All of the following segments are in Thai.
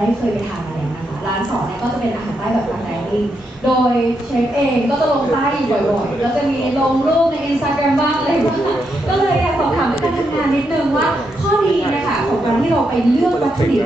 ได้เคยไปทานมาแล้วนะคะร้านสองเนี่ยก็จะเป็นอาหารใต้แบบฟานไดนิ่งโดยเชฟเองก็จะลงใต้อยู่บ่อยๆแล้วจะมีลงรูปในอินสตาแกรมบ้างอะไรบ้างก็เลยอยากสอบถามการทำงานนิดนึงว่า ข้อดีเนะคะของการที่เราไปเลือกวัตถุดิบ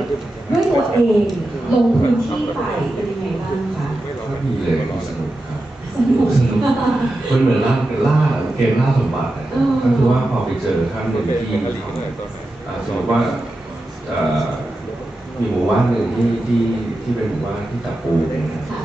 ด้วยตัวเองลงพื้นที่ไปเป็นยังไงบ้างคะก็มีเลยก็สนุกครับสนุกสนุกมันเหมือนล่าล่าเกมล่าสมบัตินะอืมก็คือว่าพอไปเจอท่านหนึ่งที่ทำอ่าสมมติว่าเอ่อ มีหมู่บ้านหนึ่งที่ที่ที่เป็นหมู่บ้านที่จับปูเนี่ยนะค่ะ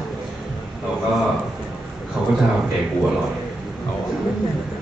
เราก็เขาก็จะทำแกงปูอร่อย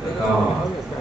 แล้วก็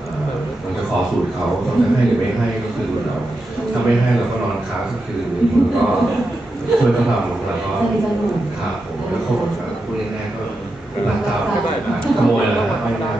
เอ่อเราจะขอสูตรเขาเขาจะให้หรือไม่ให้ก็คือเรา ถ้าไม่ให้เราก็นอนค้างสักคืนหนึงแล้วก็ช่วยเขาทำแล้วก็สนิทสนมครับผมแล้วเขาบอกว่าพูดง่ายๆก็เป็นรักเจ้าขโมยแล้วครับไม่ได้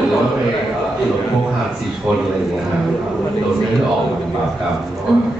หรือว่าไปเอ่อหลงพวกหาดสีชนอะไรอย่างเงี้ยครับโดนไม่ได้ออกมาเป็นบาปกรรมเพราะว่าเอ่อ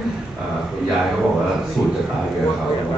คุณยายเขาบอกว่าสูตรจะตายกับเขาอย่างไร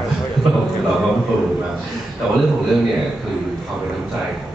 เราก็ไม่รู้นะแต่ว่าเรื่องของเรื่องเนี่ยคือความเป็นน้ำใจของ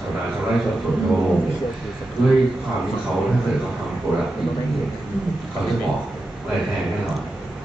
ชาวนาชาวไร่ชาวสวนชาวประมงด้วยความที่เขาถ้าเกิดเขาทำโปรดักต์ดีๆเขาจะบอกรายแทงให้เรา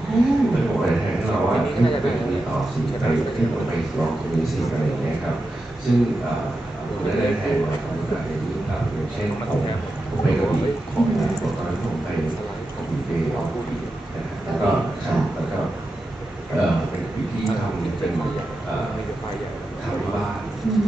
อืมไม่บอกอะไรแทนให้เราว่าที่ไปตรงนี้ต่อสิไปที่ผมไปลองตรงนี้สิอะไรอย่างเงี้ยครับ ซึ่งผมได้ได้แทนมาทำงานในที่ต่างอย่างเช่นผมผมไปกระบี่ผมตอนนั้นผมไปกระบี่ไปออกกระบี่นะฮะแล้วก็ครับแล้วก็เอ่อเป็น วิธีทำเป็นเอ่อทำที่บ้าน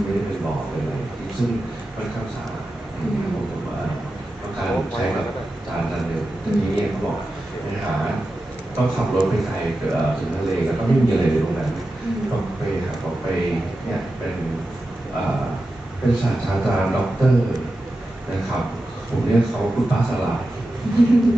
ไม่ได้เป็นบอกเลยอะไรซึ่งมันข้างสะอาดนะครับผมผมว่าต้องการใช้แบบจานจานเดียวแต่ทีนี้เขาบอกปัญหาต้องขับรถไปไกลเกิดถึงทะเลแล้วก็ไม่มีอะไรเลยตรงนั้นก็ไปหาเขาไปเนี่ยเป็นเอ่อเป็นศาสตราจารย์ด็อกเตอร์นะครับผมเรียกเขาคุณป้าสลาย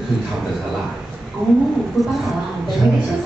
คือทำแต่สลายอ๋อคุณป้าสาลายแต่ไม่ได้ชื่อสาลาย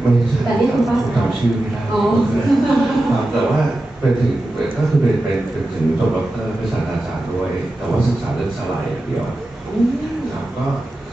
ไม่ใช่แต่เรียกคุณป้าสลายจำชื่อไม่ได้อ๋อครับแต่ว่าเป็นถึงก็คือเป็นเป็นเป็นถึงจบด็อกเตอร์เป็นศาสตราจารย์ด้วย แต่ว่าศึกษาเรื่องสลายอย่างเดียวอืมครับก็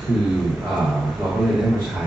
คืออ่าเราก็เลยได้มาใช้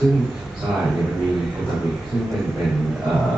ซึ่งสลายเนี่ยมันมีกลูตามิกซึ่งเป็นเป็นเอ่อ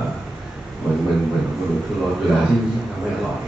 เหมือนเหมือนเหมือนเหมือนคือรสอยู่แล้วที่ที่ทำให้อร่อย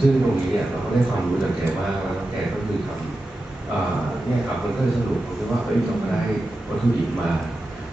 ซึ่งตรงนี้เนี่ยเราก็ได้ความรู้จากแกมากแล้วแกก็คือทำอ่าเนี่ยครับมันก็เลยสรุปผมคิดว่าเอ้ยเราก็ได้วัตถุดิบมา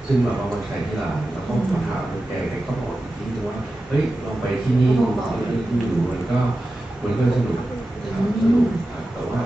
ซึ่งเราเอามาใช้ที่ร้านแล้วก็มาถามแกแกก็บอกอีกทีนึงว่าเฮ้ยเราไปที่นี่ดูที่ดูมันก็มันก็สนุกครับสนุกครับแต่ว่า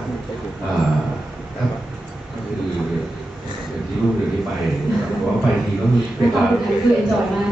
อ่าครับก็คืออย่างที่ลูกเดี๋ยวนี้ไปครับเพราะว่าไปทีก็คือในปิดความร้านเป็นไทยคือเอนจอยมาก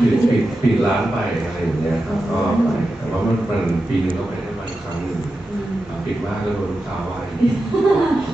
ปิดปิดปิดร้านไปอะไรอย่างเงี้ยครับก็ไปแต่ว่ามันมันปีหนึงก็ไปได้วันครั้งหนึ่งอืมปิดมากแล้วโดนลูกค้าว่า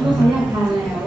ลูกค้าอยากทานแล้ว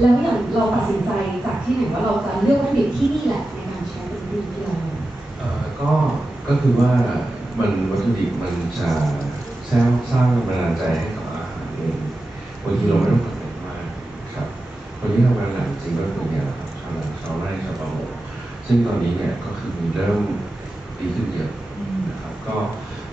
แล้วอย่างเราตัดสินใจจาก ที่ไหนว่าเราจะเลือกวัตถุดิบที่นี่แหละในการใช้วัตถุดิบที่เราเอ่อก็ก็คือว่ามันวัตถุดิบมันจะสร้างสร้างแรงบันดาลใจให้กับอาหารเองบางทีเราไม่ต้องกำหนดมากครับคนที่ทำงานหนักจริงก็คือเนี่ยแหละครับชาวนาชาวไร่ชาวประมงซึ่งตอนนี้เนี่ยก็คือมีเริ่มดีขึ้นเยอะนะครับก็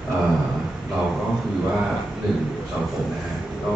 เอ่อเราก็คือว่าหนึ่งสำหรับผมนะฮะก็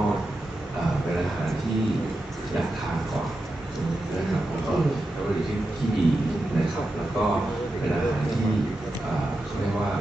เอ่อเป็นอาหารที่อยากทานก่อนนะครับแล้วก็เป็นวัตถุดิบที่ที่ดีนะครับ แล้ว ก็เป็นอาหารที่เอ่อเขาเรียกว่า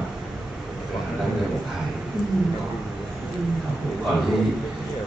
เป็นอาหารดั้งเดิมของไทยอืมอืมครับผมก่อนที่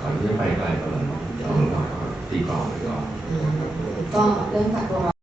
ก่อนที่จะไปไกลกว่านั้นเราเราก็ตีกรอบไปก่อนก็เริ่มจาก